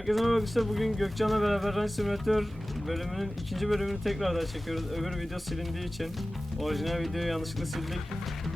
Herkese merhaba arkadaşlar. Bugün Gökcan'la beraber Ranch Simulator bölümünün ikinci bölümünü tekrardan çekiyoruz. Öbür video silindiği için orijinal videoyu yanlışlıkla sildik.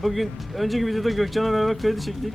Bugün önceki videoda Gökcan'la beraber kredi çektik.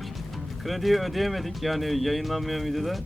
Krediyi ödeyemedik yani yayınlanmayan videoda.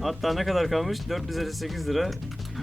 Hatta ne kadar kalmış? 458 lira.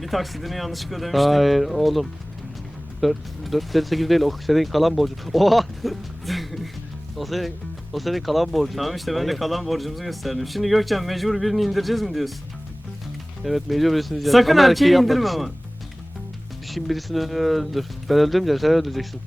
Bir taksidini yanlışlıkla ödemiştik. Hayır oğlum. 4 4 8 değil o senin kalan borcun. Oha. o senin o senin kalan borcun. Tamam işte ben de Hayır. kalan borcumuzu gösterdim. Şimdi Gökcan mecbur birini indireceğiz mi diyorsun? Evet mecbur birisini diyeceğiz. Sakın Ama erkeği yapma, indirme düşün- ama. Düşün birisini öldür. Ben öldürmeyeceğim sen öldüreceksin.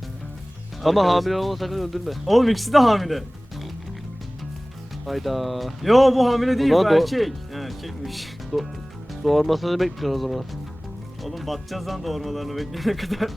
Ama Arkadaş- hamile olma sakın öldürme. Oğlum ikisi de hamile. Hayda. Yo bu hamile değil bu Ulan do- erkek. Ha, erkekmiş. Do doğurmasını bekliyorsun o zaman. Oğlum batacağız lan doğurmalarını bekleyene kadar.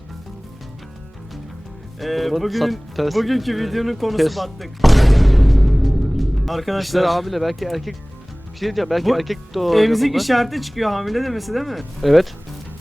Ee, bugün sat- ters- bugünkü videonun konusu Kes. battık. İşler Arkadaşlar hamile belki erkek bir şey diyeceğim belki Bu erkek doğuracak emzik işareti çıkıyor hamile demesi değil mi? Evet.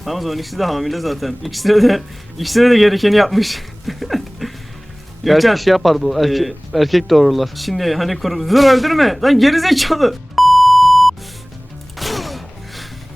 Tamam o zaman ikisi de hamile zaten. İkisine de ikisine de gerekeni yapmış. Gökçen Belki şey yapar bu. Erkek, Ee, erkek doğururlar. şimdi hani kurup dur öldürme lan gerizekalı.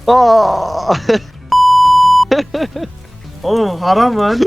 Aa! Oğlum haram lan.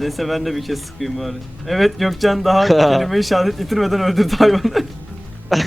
Neyse ben de bir kez sıkayım bari. Evet Gökcan daha kelime-i şehadet getirmeden öldürdü hayvanı.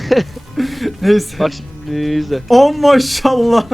Neyse. Bak şimdi izle. Oh maşallah.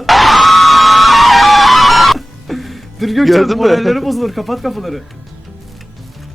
Dur Gökçen Gördün mü? moralleri bozulur kapat kapıları.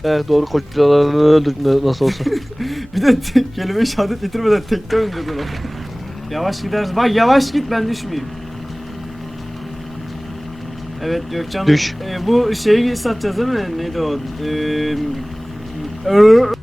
Evet doğru kocalarını öldürdün nasıl olsa. Bir de te- kelime-i şehadet getirmeden tekte öldürdün onu. Yavaş gidersin. Bak yavaş git ben düşmeyeyim. Evet Gökcan. Düş. e, bu şeyi satacağız değil mi? Neydi o? Eee Ö-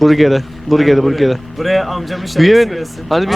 burgere. Burgere Evet, burgere. Buraya, buraya amcamın şarkısı gelsin. Hani bir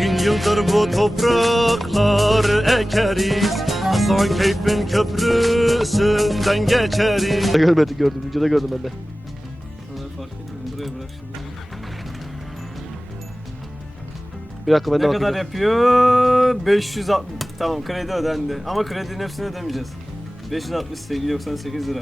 Bin yıldır bu topraklar ekeriz Hasan Keyf'in köprüsünden geçeriz görmedim gördüm videoda gördüm ben de. Bir dakika ben de Ne kadar yapıyor? 560. Tamam kredi ödendi. Ama kredinin hepsini ödemeyeceğiz. 568 98 lira.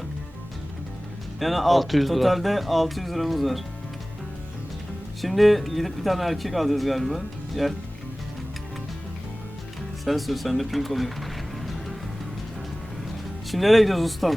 Yani al- 600 lira. totalde 600 liramız var. Şimdi gidip bir tane erkek alacağız galiba. Gel. Sen sür sende pink oluyor. Şimdi nereye gidiyoruz ustam?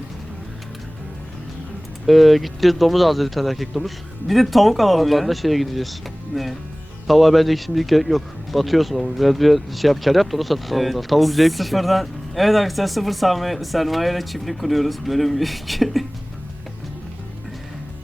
Ee, gideceğiz domuz alacağız bir tane erkek domuz. Bir de tavuk alalım Ondan ya. da şeye gideceğiz. Ne? Tavuğa bence şimdilik gerek yok. Batıyorsun ama biraz bir şey yap kar yap da onu satın Evet. al. Tavuk zevk işi. Sıfırdan. Evet arkadaşlar sıfır sermaye, sermayeyle çiftlik kuruyoruz. Bölüm 1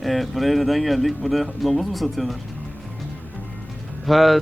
Evet buraya neden geldik? Burada domuz mu satıyorlar? Ha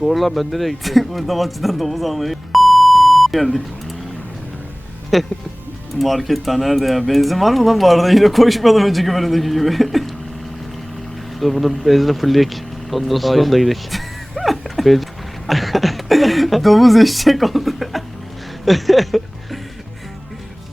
doğru lan ben nereye gittim? Burada bahçeden domuz almaya geldik. Market daha nerede ya? Benzin var mı lan bu arada? Yine koşmayalım önceki bölümdeki gibi. Dur bunun benzini fulleyek. Ondan sonra da gidelim. Domuz eşek oldu.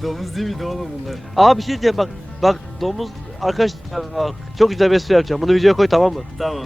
domuz değil miydi oğlum bunlar? Aa bir şey diyeceğim bak. Bak domuz arkadaş bak, çok güzel bir espri yapacağım. Bunu videoya koy tamam mı? Tamam.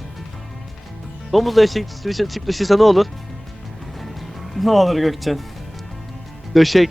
Domuzla eşek çiftleşirse- ne olur? Ne olur Gökçen? Döşek.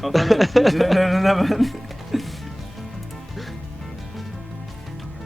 Kafanı hücrelerine ben.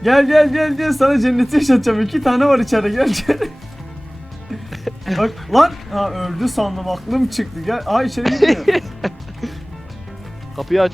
Gel gel gel gel sana cenneti yaşatacağım. İki tane var içeride gel gel. Bak lan ha öldü sandım aklım çıktı gel. Aa içeri girmiyor. Kapıyı aç.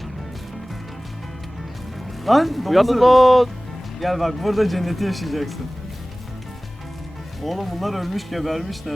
lan domuz Uyanın öldü. lan. Gel bak burada cenneti yaşayacaksın. Oğlum bunlar ölmüş gebermiş ne?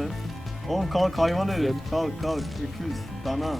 Oğlum kalk hayvan herif. Kalk kalk öküz dana.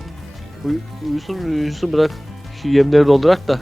Uy uyusun uyusun bırak. Şu yemleri doldurak da.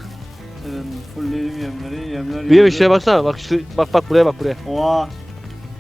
Efendim fullleyelim yemleri yemler Bir yemler. şeye baksana bak şu bak bak buraya bak buraya. Oha.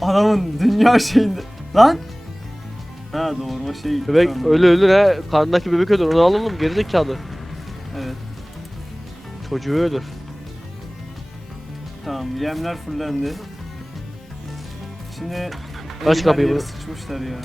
Adamın dünya şeyinde. Lan. Ha doğurma şey. Bebek Tamam. ölü ölür ha. Karnındaki bebek ölür. Onu alalım gerizekalı. Evet. Çocuğu ölür. Tamam yemler fullendi. Şimdi Aç kapıyı yere bu. Sıçmışlar ya.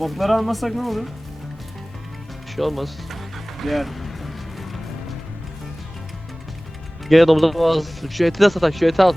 Bokları almasak ne olur? Bir şey olmaz. Gel. Gene domuza boğaz. Şu eti de satak şu eti al.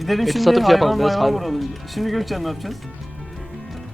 Gidelim Eti şimdi satıp hayvan yapalım, biraz hayvan hayvan. vuralım. Şimdi Gökçen ne yapacağız?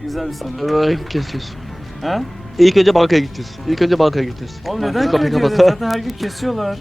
Güzel bir soru. Ömer kesiyorsun. He? İlk önce bankaya gideceğiz. İlk önce bankaya gideceğiz. Oğlum neden kapıyı kapat. Zaten her gün kesiyorlar.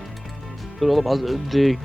Dur oğlum az önceki.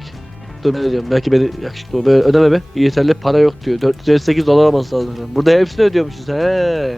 Dur ben ödeyeceğim. Belki beni yakışıklı. Böyle ödeme be. Yeterli para yok diyor. 458 dolar olması lazım. Burada hepsini ödüyormuşuz he.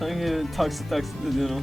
Hangi taksit taksit diyorsun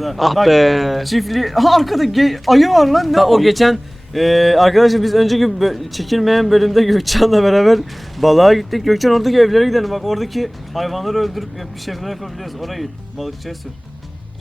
daha. Ah Bak, be. Çiftliği... Ha arkada ge- ayı var lan ne? o geçen e, arkadaşlar biz önceki bö- çekilmeyen bölümde Gökçen'le beraber balığa gittik. Gökçen oradaki evlere gidelim. Bak oradaki hayvanları öldürüp bir şeyler yapabiliyoruz. Oraya git. Balıkçıya sür.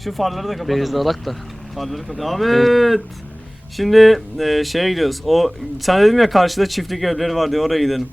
Şu farları da kapatalım. Benzin alak da. Farları kapat. Ahmet. Şimdi e, şeye gidiyoruz. O sen dedim ya karşıda çiftlik evleri var diye oraya gidelim.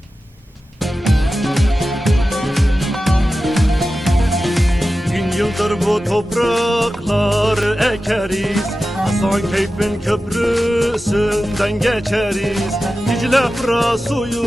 Yıldır bu topraklar ekeriz. Hasan Keyf'in köprüsünden geçeriz. Dicle Fırat suyu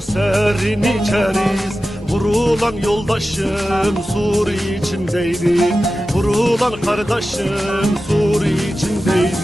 serin içeriz. Vurulan yoldaşım sur içindeydi. Vurulan kardeşim sur içindeydi.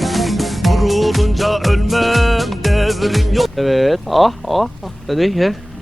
Vurulunca ölmem devrim yok. Evet. Ah ah ah.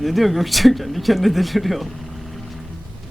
Ne diyor Gökçen? Kendi kendine deliriyor.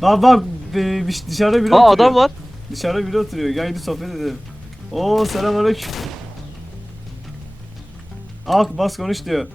Bak bak e, bir- dışarıda biri Aa oturuyor. adam var. Dışarıda biri oturuyor. Gel gidip sohbet edelim. Oo selamünaleyküm. Al bas konuş diyor.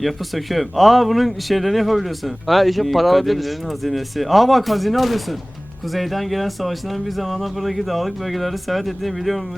Yapı söküyorum. Aa bunun şeylerini yapabiliyorsun. Ha İyi, para alabiliriz. kadimlerin hazinesi. Aa bak hazine alıyorsun. Kuzeyden gelen savaşçıların bir zamanlar buradaki dağlık bölgelerde seyahat ettiğini biliyorum.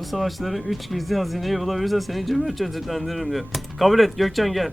Bu savaşçıların 3 gizli hazineyi bulabilirsen seni cömertçe ödüllendiririm diyor. Kabul et Gökçen gel.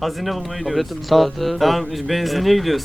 Hazine gidiyoruz. Kabul ettim. Sağ Tamam benzinliğe gidiyoruz.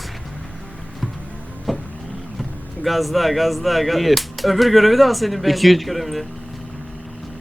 Gazla gazla gaz. İyi. Öbür görevi de al senin benzinlik 200 görevini.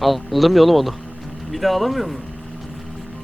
Aldım ya oğlum onu. Bir daha alamıyor mu?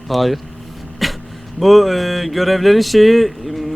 Hayır. Bu e, görevlerin şeyi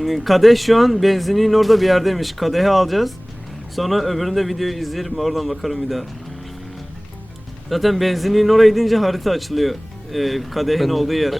m, kadeh şu an benzinliğin orada bir yerdeymiş. Kadehi alacağız. Sonra öbüründe videoyu izleyelim oradan bakarım bir daha. Zaten benzinliğin oraya gidince harita açılıyor. E, kadehin Ben- olduğu yer.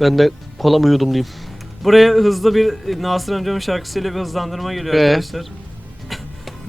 Ben de kola mı yudum diyeyim. Buraya hızlı bir e, Nasır amcamın şarkısıyla bir hızlandırma geliyor Ee? arkadaşlar.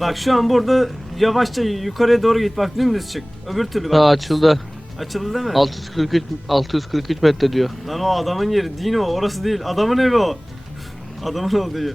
Bak şu an burada yavaşça yukarıya doğru git bak dümdüz çık. Öbür türlü bak. Ha açıldı. Açıldı değil mi? 643 643 metre diyor. Lan o adamın yeri değil o orası değil adamın evi o. adamın olduğu yer.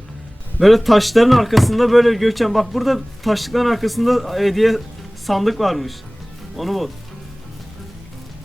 Böyle taşların arkasında böyle Gökçen bak burada taşlıkların arkasında hediye sandık varmış. Onu bul.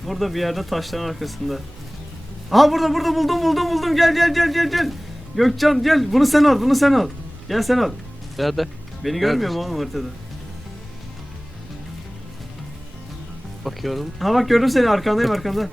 Burada bir yerde taşların arkasında. Aha burada burada buldum buldum buldum gel gel gel gel gel. Gökçen gel bunu sen al bunu sen al. Gel sen al. Nerede? Beni görmüyor mu oğlum haritada? Bakıyorum. Ha bak gördüm seni arkandayım arkanda.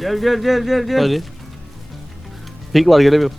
Gel gel gel gel gel. Hadi. Pink var gelemiyorum.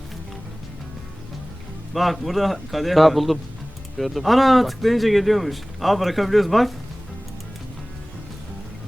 Bak burada kadeh var. Ha buldum. Gördüm. Ana Bak. tıklayınca geliyormuş. Aa bırakabiliyoruz bak.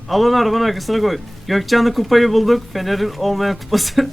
Al onu arabanın arkasına koy. Gökçen'le kupayı bulduk. Fener'in olmayan kupası.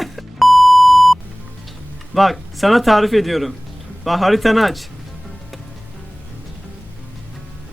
bak sana tarif ediyorum. Bak haritanı aç.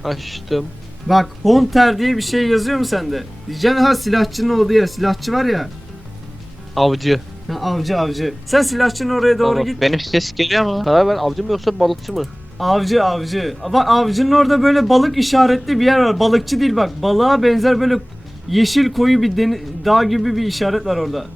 Açtım. Bak Hunter diye bir şey yazıyor mu sende? Diyeceksin ha silahçının olduğu yer. Silahçı var ya. Avcı. Ha, avcı avcı. Sen silahçının oraya doğru Tamam. git. Benim ses geliyor mu? Karar ver avcı mı yoksa balıkçı mı? Avcı avcı. Bak avcının orada böyle balık işaretli bir yer var. Balıkçı değil bak. Balığa benzer böyle yeşil koyu bir deni- dağ gibi bir işaret var orada.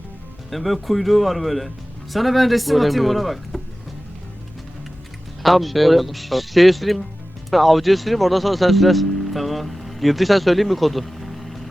Yani böyle kuyruğu var böyle. Sana ben resim atayım ona bak. Tamam. şey oraya- buldum. Şeyi süreyim. Ben avcıyı süreyim oradan sonra sen sürersin. Tamam. Girdiysen söyleyeyim mi kodu?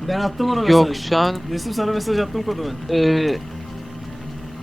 Ben attım ona mesaj. Yok şu an Resim sana mesaj attım kodu ben. e,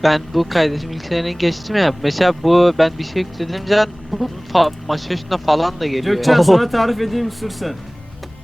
ben bu kardeşim ilklerini geçtim ya. Mesela bu ben bir şey yükledim zaman bunun fa- maç üstüne falan da geliyor. Gökçen Oho. sana tarif edeyim sürsen.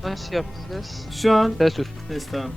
Nasıl yapacağız? Şu an Sen sür. Neyse tamam.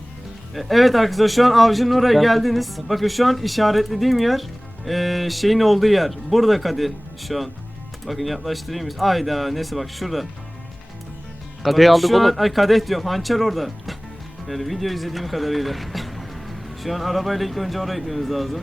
E, Evet arkadaşlar şu an avcının oraya Ben- geldiniz. Bakın şu an işaretlediğim yer e, şeyin olduğu yer. Burada Kadi şu an. Bakın yaklaştırayım. Ayda neyse bak şurada. Kadehi Bakın aldık şu oğlum. an ay kadeh diyorum. Hançer orada. yani video izlediğim kadarıyla. şu an arabayla ilk önce oraya gitmemiz lazım.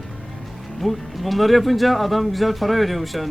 Bu bunları yapınca adam güzel para veriyormuş yani.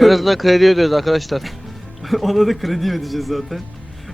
En azından kredi ödüyoruz arkadaşlar. Ona da kredi ödeyeceğiz zaten.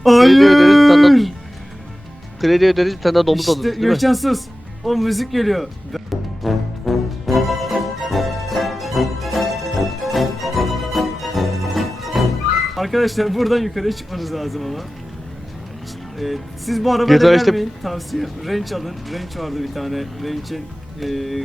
Kredi öderiz, Hayır. Kredi öderiz bir tane daha domuz İşte alırız mi? Gökçen sus. O müzik geliyor. Arkadaşlar buradan yukarıya çıkmanız lazım ama. Ee, siz bu arabayla işte- gelmeyin tavsiye. Range alın. Range vardı bir tane. Range'in ee,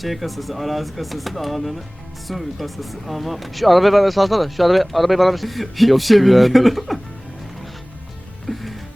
şey kasası, arazi kasası da ananı su kasası ama Şu arabayı bana salsana. Şu arabayı, arabayı bana hiçbir Yok, şey bilmiyorum.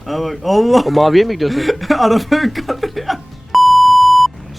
ha bak Allah O maviye mi gidiyorsun? arabayı kaldır ya.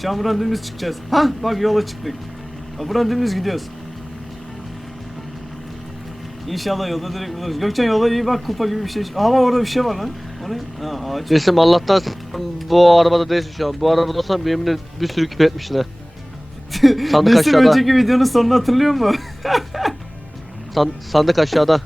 Şu an buradan dümdüz çıkacağız. Ha bak yola çıktık. Ha, buradan dümdüz gidiyoruz. İnşallah yolda direkt buluruz. Gökçen yola iyi bak kupa gibi bir şey. Bak orada bir şey var lan. O ne? Ha ağaç. Resim Allah'tan sen bu arabada değilsin şu an. Bu arabada olsan benimle bir sürü küpe etmişsin ha. Sandık Nesim aşağıda. önceki videonun sonunu hatırlıyor musun? San, sandık aşağıda.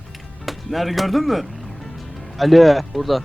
Nerede gördün mü? Alo. Burada.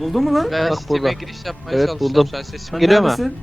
Buldun mu lan? Ben Bak Steam'e burada. giriş yapmaya Evet, buldum. şu an sesim Sen geliyor mu? neredesin?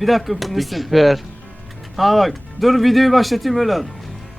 Bir dakika Bir Nesim. ver. Ha bak dur videoyu başlatayım öyle al.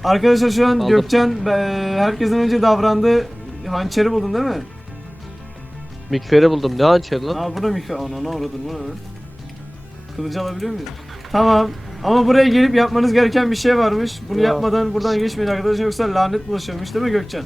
Arkadaşlar şu an Aldım. Gökçen e, herkesten önce davrandı. Hançeri buldun değil mi? Mikferi buldum. Ne hançeri lan? Ha burada mikro. Ana ne uğradın bu ne lan? Kılıcı alabiliyor muyum? Tamam. Ama buraya gelip yapmanız gereken bir şey varmış. Bunu Ya. yapmadan buradan geçmeyin arkadaşlar yoksa lanet bulaşıyormuş değil mi Gökçen?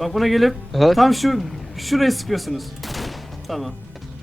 Bak buna gelip Aha. tam şu şuraya sıkıyorsunuz. Tamam.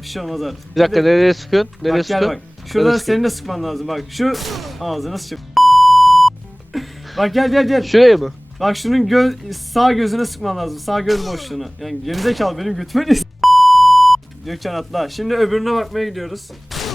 Bir şey olmaz artık. Bir dakika nereye sıkıyorsun? Nereye Bak gel sıkıyorsun? bak. Şurada Nereye senin de sıkman lazım. Bak şu ağzına sıçıp. Bak gel gel gel. Şuraya mı? Bak şunun göz sağ gözüne sıkman lazım. Sağ göz boşluğuna. Yani gerizekalı benim götüme ne Gökçen atla. Şimdi öbürüne bakmaya gidiyoruz.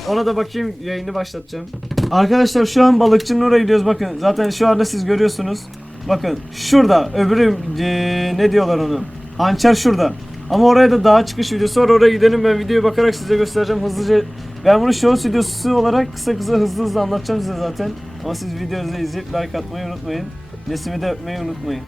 Ona da bakayım yayını başlatacağım. Arkadaşlar şu an balıkçının oraya gidiyoruz bakın. Zaten şu anda siz görüyorsunuz. Bakın şurada öbürü eee, ne diyorlar onu? Hançer şurada. Ama oraya da daha çıkış videosu var. Oraya gidelim ben videoyu bakarak size göstereceğim hızlıca. Ben bunu shorts videosu olarak kısa kısa hızlı hızlı anlatacağım size zaten. Ama siz videoyu izleyip like atmayı unutmayın. Nesimi de öpmeyi unutmayın.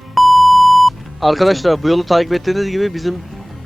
Arkadaşlar bu yolu takip ettiğiniz gibi bizim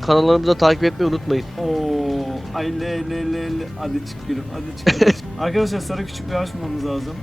kanallarımızı da takip etmeyi unutmayın. Oo, ay le le le le. Hadi çık gülüm, hadi çık. hadi çık. Arkadaşlar sarı küçük bir ağaç bulmamız lazım.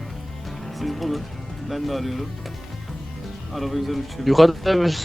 Siz bulun. Ben de arıyorum. Araba güzel uçuyor. Yukarıda bir,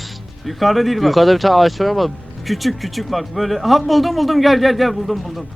Yukarıda değil bak. yukarıda bir tane ağaç var ama Küçük küçük bak böyle. Ha buldum buldum gel gel gel buldum buldum.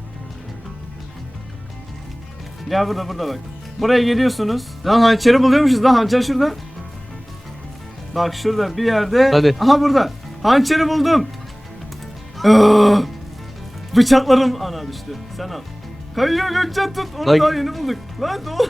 Gel burada burada bak. Buraya geliyorsunuz. Lan hançeri buluyormuşuz lan hançer şurada. Bak şurada bir yerde. Hadi. Aha burada. Hançeri buldum. Aa, bıçaklarım ana düştü. Sen al. Kayıyor Gökçen tut. Onu Lan- daha yeni bulduk. Lan dur.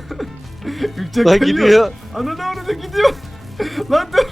Gökçen lan kayıyor. gidiyor. Ana ne orada gidiyor. lan dur.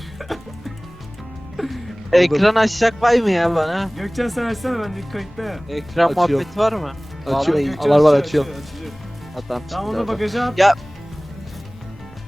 Ekran açacak var mı ya bana? Gökçen sen açsana ben de kayıtta ya. Ekran Açıyor. muhabbeti var mı? Açıyor. Vallahi Gökçen Var var açıyor, açıyor. açıyor. Adam. Tamam onu bagaja at. Ya-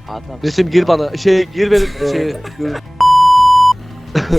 Adam. Resim gir bana. Şey gir benim şey. gör-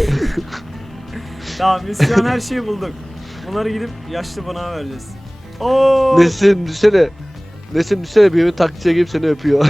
Tamam biz şu an her şeyi bulduk. Bunları gidip yaşlı bana vereceğiz. Oo! Nesim düşsene. Nesim düşsene bir yemin taklitçiye girip seni öpüyor.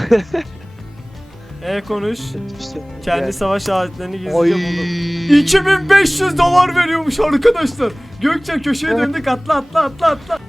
E konuş. İşte, Kendi yani. savaş aletlerini gizlice Oy. buldum. 2500 dolar veriyormuş arkadaşlar. Gökçen köşeye döndük atla atla atla atla.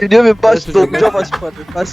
Biliyor muyum baş dolunca baş parı. Baş.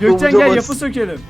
Gökçen gel yapı sökelim.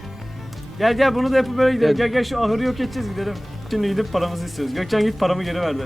Gel gel bunu da yapıp böyle gidelim. Gel. Gel gel şu ahırı yok edeceğiz gidelim. Şimdi gidip paramızı istiyoruz. Gökçen git paramı geri ver de.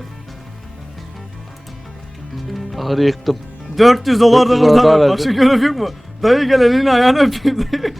Ahırı yıktım. 400 dolar da 400 dolar buradan ver. verdi. Başka görev yok mu? Dayı gel elini ayağını öpeyim dayı.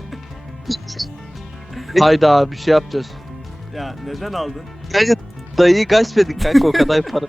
Hayda bir şey yapacağız. ya neden aldın? Bence dayıyı gasp edin kanka o kadar para.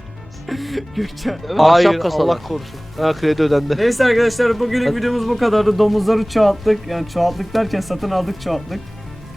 Gökçen. Hayır. Allah korusun. Ha kredi ödendi. Neyse arkadaşlar bugünlük videomuz bu kadardı. Domuzları çoğalttık. Yani çoğalttık derken satın aldık çoğalttık.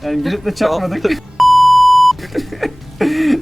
Yani girip de çakmadık.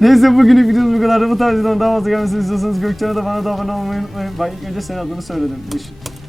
Neyse bugünlük videomuz bu kadardı. Bu tarz videodan daha fazla gelmesini istiyorsanız Gökçen'e de bana da abone olmayı unutmayın. Ben ilk önce senin adını söyledim. Düş.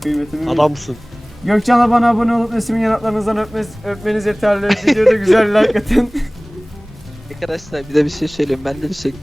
Kıymetimi. Adamsın. Gökçen'e bana abone olup Nesim'in yanaklarınızdan öpmeniz, öpmeniz yeterli. Videoda güzel like atın. Arkadaşlar bir de bir şey söyleyeyim ben de bir şey.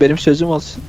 Benim sözüm olsun.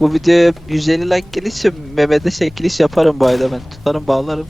Bu videoya 150 like gelirse Mehmet'e çekiliş yaparım bu ayda ben. Tutarım bağlarım.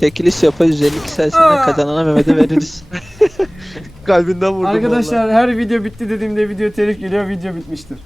Çekiliş yapar 150 kişi arasında Aa. kazanana Mehmet'e veririz. Kalbinden vurdum Arkadaşlar her video bitti dediğimde video telif geliyor. Video bitmiştir.